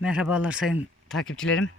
Merhabalar sayın takipçilerim.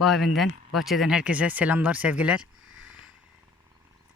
Bağ evinden, bahçeden herkese selamlar, sevgiler.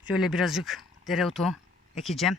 Şöyle birazcık dereotu ekeceğim.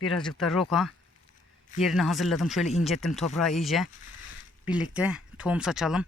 Birazcık da roka. Yerini hazırladım. Şöyle incettim toprağı iyice. Birlikte tohum saçalım.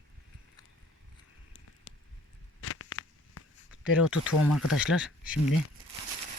Dereotu tohum arkadaşlar. Şimdi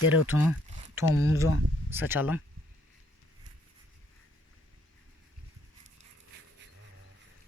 dereotunu tohumumuzu saçalım.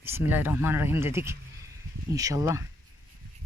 Bismillahirrahmanirrahim dedik. İnşallah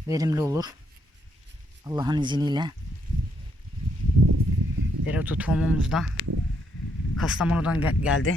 verimli olur. Allah'ın izniyle. Dereotu tohumumuz da Kastamonu'dan gel- geldi.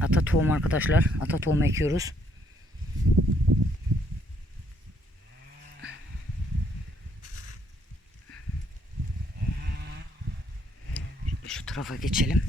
Ata tohum arkadaşlar. Ata tohum ekiyoruz. Şu tarafa geçelim.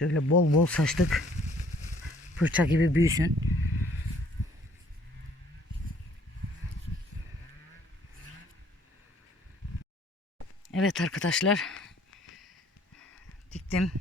Şöyle bol bol saçtık. Fırça gibi büyüsün. Evet arkadaşlar. Diktim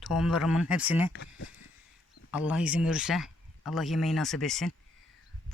tohumlarımın hepsini. Allah izin verirse Allah yemeği nasip etsin.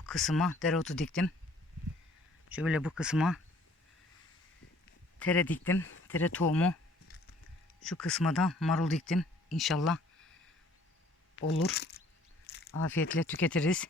Bu kısma dereotu diktim. Şöyle bu kısma tere diktim. Tere tohumu. Şu kısma da marul diktim. İnşallah olur. Afiyetle tüketiriz.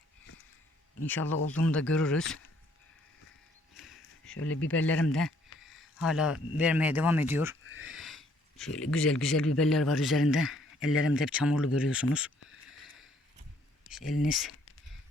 İnşallah olduğunu da görürüz. Şöyle biberlerim de hala vermeye devam ediyor. Şöyle güzel güzel biberler var üzerinde. Ellerim de hep çamurlu görüyorsunuz. İşte eliniz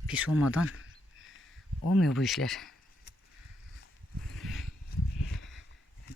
pis olmadan olmuyor bu işler.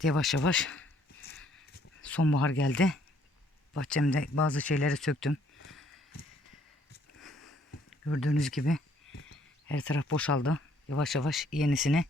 Yavaş yavaş sonbahar geldi. Bahçemde bazı şeyleri söktüm. Gördüğünüz gibi her taraf boşaldı. Yavaş yavaş yenisini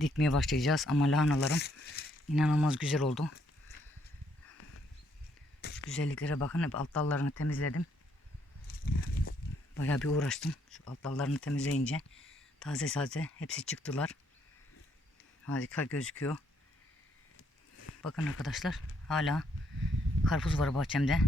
dikmeye başlayacağız. Ama lahanalarım inanılmaz güzel oldu. Şu güzelliklere bakın. Hep alt dallarını temizledim. Bayağı bir uğraştım. Şu alt dallarını temizleyince taze taze hepsi çıktılar. Harika gözüküyor. Bakın arkadaşlar hala karpuz var bahçemde.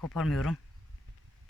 Koparmıyorum.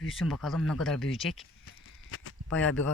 Büyüsün bakalım ne kadar büyüyecek. Bayağı bir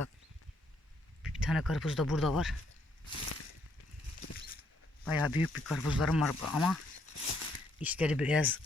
bir tane karpuz da burada var. Bayağı büyük bir karpuzlarım var ama içleri beyaz.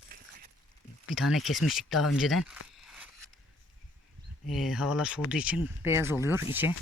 Bir tane kesmiştik daha önceden. Ee, havalar soğuduğu için beyaz oluyor içi.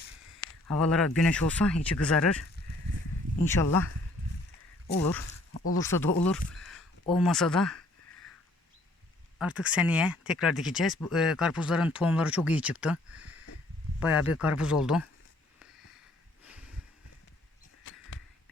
Havalara güneş olsa içi kızarır. İnşallah olur. Olursa da olur. Olmasa da artık seneye tekrar dikeceğiz. Bu, e, karpuzların tohumları çok iyi çıktı. Bayağı bir karpuz oldu.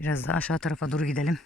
Biraz daha aşağı tarafa doğru gidelim.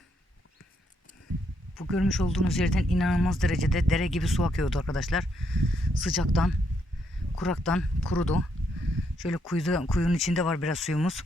Bu görmüş olduğunuz yerden inanılmaz derecede dere gibi su akıyordu arkadaşlar. Sıcaktan, kuraktan kurudu. Şöyle kuyuda, kuyunun içinde var biraz suyumuz.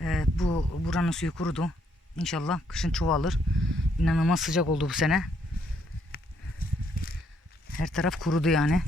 Ee, bu buranın suyu kurudu. İnşallah kışın çoğalır. İnanılmaz sıcak oldu bu sene. Her taraf kurudu yani.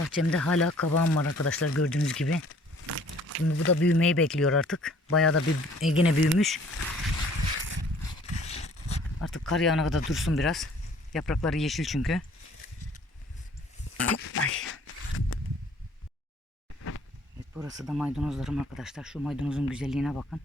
Bahçemde hala kabağım var arkadaşlar gördüğünüz gibi. Şimdi bu da büyümeyi bekliyor artık. Bayağı da bir, e, yine büyümüş. Artık kar yağına kadar dursun biraz. Yaprakları yeşil çünkü. Ay. Evet, burası da maydanozlarım arkadaşlar. Şu maydanozun güzelliğine bakın.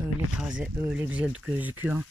Öyle taze, öyle güzel gözüküyor.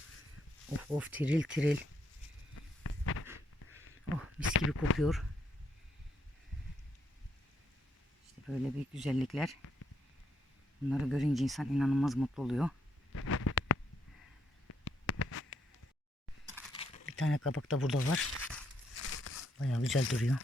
Of of tiril tiril. Oh mis gibi kokuyor. İşte böyle bir güzellikler. Bunları görünce insan inanılmaz mutlu oluyor. Bir tane kabak da burada var. Bayağı güzel duruyor.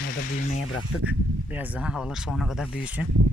Bunu da büyümeye bıraktık. Biraz daha havalar soğana kadar büyüsün.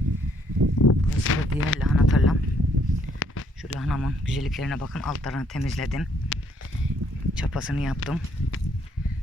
Burası da diğer lahana tarlam. Şu lahanamın güzelliklerine bakın. Altlarını temizledim. Çapasını yaptım.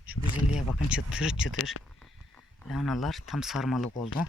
Şu güzelliğe bakın çıtır çıtır. Lahanalar tam sarmalık oldu.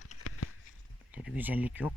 Böyle bir güzellik yok.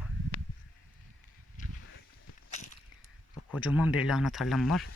Kocaman bir lahana tarlam var.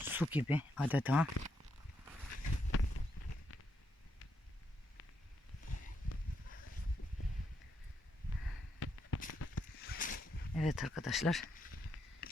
Su gibi adeta. Evet arkadaşlar.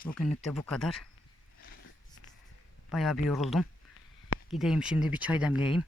Bugünlük de bu kadar. Bayağı bir yoruldum. Gideyim şimdi bir çay demleyeyim.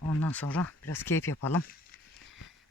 Ondan sonra biraz keyif yapalım.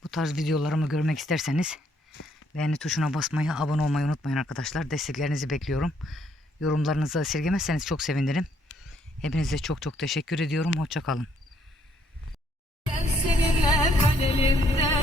Bu tarz videolarımı görmek isterseniz beğeni tuşuna basmayı, abone olmayı unutmayın arkadaşlar. Desteklerinizi bekliyorum. Yorumlarınızı esirgemezseniz çok sevinirim. Hepinize çok çok teşekkür ediyorum. Hoşçakalın. Ben seninle ben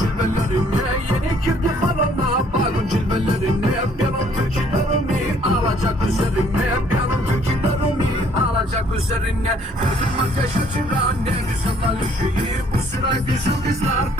cilvelerine Yeni girdi halama balon cilvelerine Benim türkülerimi alacak üzerine Benim türkülerimi alacak üzerine. Gözüm ateş açıra ne güzel alışıyı Bu sıra güzel kızlar